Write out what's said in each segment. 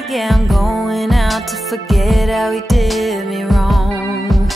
night, yeah, I'm going out to forget how he did me wrong.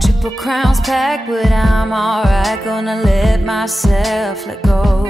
Triple crowns packed, but I'm alright, gonna let myself let go.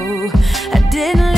I didn't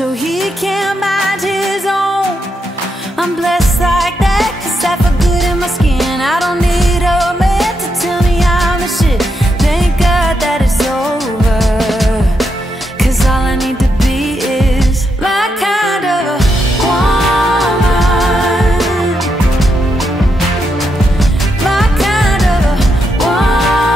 so he can mind his own. I'm blessed.